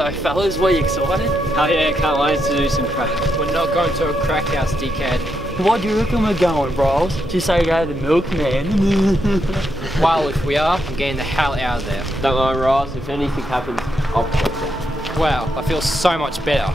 Righto, fellas, were you excited? Oh yeah, can't wait to do some crack. We're not going to a crack house, dickhead. What do you reckon we're going, bros? Just say go to the milkman. Well, if we are, I'm getting the hell out of there. Don't worry, Ross. If anything happens, I'll protect you. Wow, I feel so much better.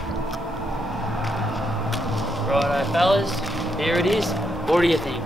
Righto, fellas, here it is. What do you think?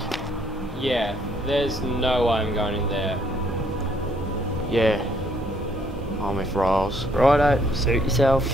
Yeah, there's no way I'm going in there. Yeah. With Ross. Righto, suit yourself.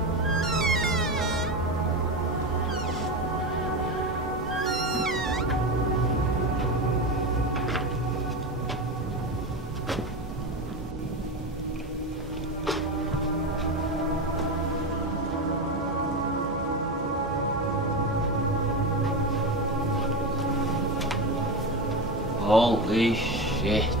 Holy shit.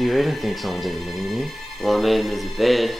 Do you even think someone's living in here? Well, I mean, there's a bed.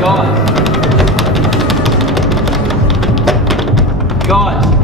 Guys, guys.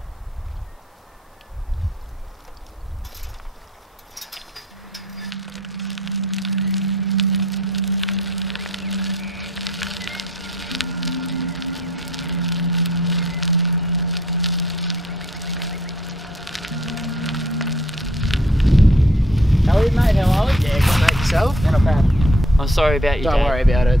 Sorry about your Don't dad. worry about it.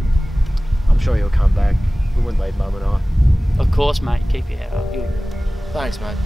I'm sure you'll come back. We wouldn't leave Mum and I. Of course, mate. Keep your head up. You'll Thanks, mate.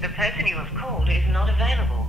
The person you have called is not available.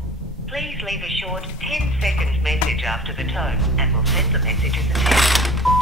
Please leave a short 10 second message after the tone and we'll send the message as a text.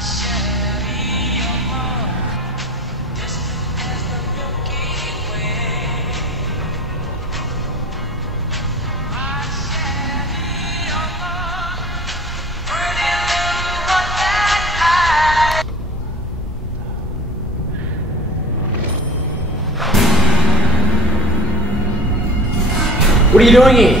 What are you doing here?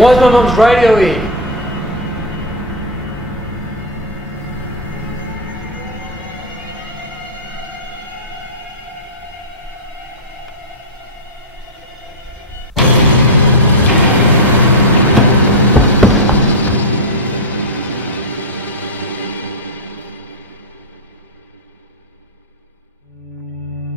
Why is my mum's radio here?